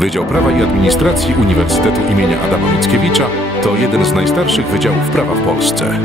Wydział Prawa i Administracji Uniwersytetu imienia Adama Mickiewicza to jeden z najstarszych wydziałów prawa w Polsce.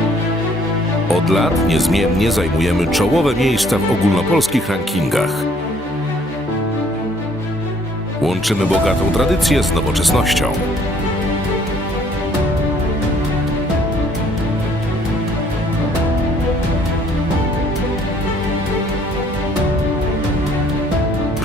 Od lat niezmiennie zajmujemy czołowe miejsca w ogólnopolskich rankingach. Łączymy bogatą tradycję z nowoczesnością.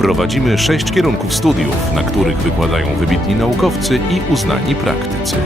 Prowadzimy sześć kierunków studiów, na których wykładają wybitni naukowcy i uznani praktycy.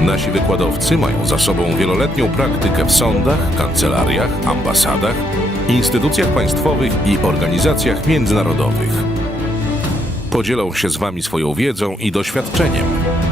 Nasi wykładowcy mają za sobą wieloletnią praktykę w sądach, kancelariach, ambasadach, instytucjach państwowych i organizacjach międzynarodowych. Podzielą się z Wami swoją wiedzą i doświadczeniem,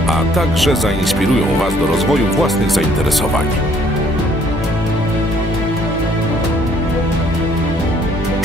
a także zainspirują Was do rozwoju własnych zainteresowań.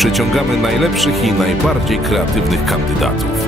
Przyciągamy najlepszych i najbardziej kreatywnych kandydatów.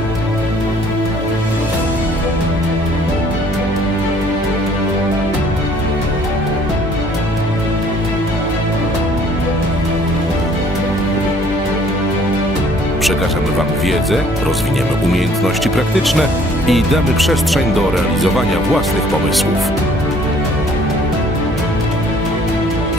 Przekażemy Wam wiedzę, rozwiniemy umiejętności praktyczne i damy przestrzeń do realizowania własnych pomysłów.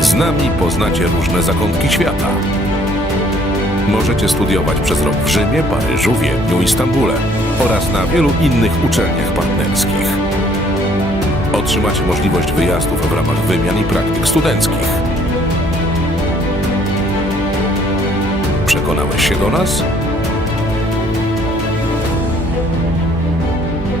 Z nami poznacie różne zakątki świata. Możecie studiować przez rok w Rzymie, Paryżu, Wiedniu i Stambule oraz na wielu innych uczelniach partnerskich. Otrzymacie możliwość wyjazdów w ramach wymian i praktyk studenckich. Przekonałeś się do nas?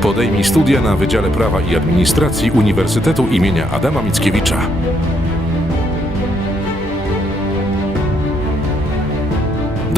Podejmij studia na Wydziale Prawa i Administracji Uniwersytetu imienia Adama Mickiewicza.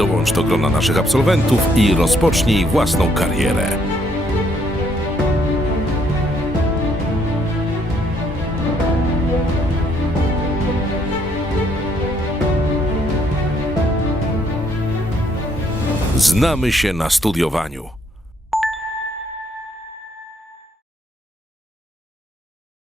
Dołącz do grona naszych absolwentów i rozpocznij własną karierę. Znamy się na studiowaniu.